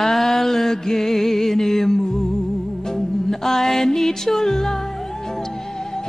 Allegheny moon, I need your light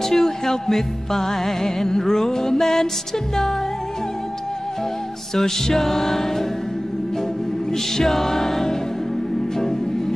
to help me find romance tonight. So shine, shine,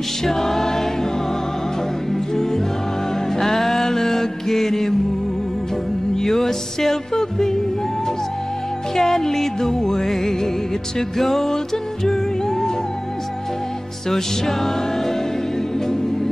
shine on tonight. Allegheny moon, your silver beams can lead the way to golden dreams. So shine,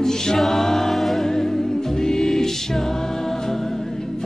shine, please shine,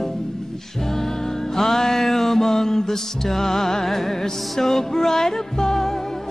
shine. High among the stars, so bright above,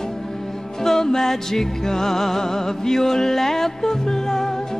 the magic of your lamp of love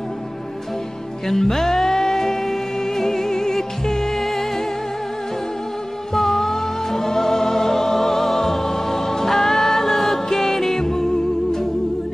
can make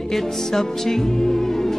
it's up to you.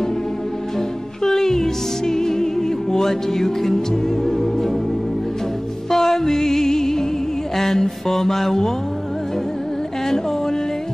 Please see what you can do for me and for my one and only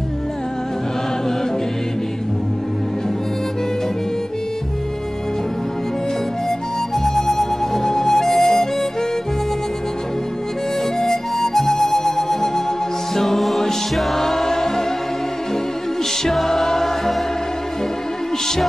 High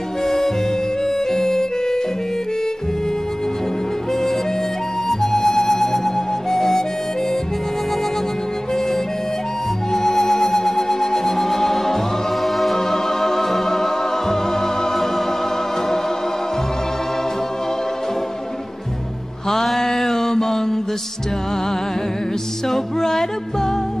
among the stars, so bright above,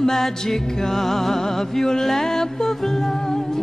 magic of your lamp of love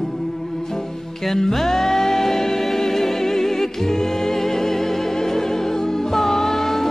can make him mine.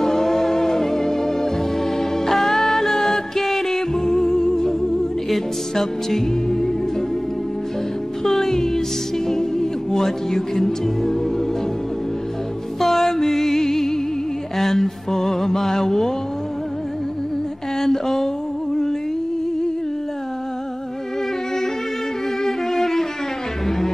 Allegheny moon, it's up to you. Please see what you can do for me and for my one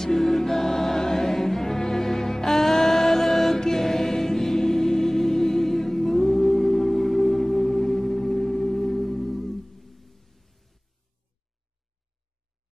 Tonight.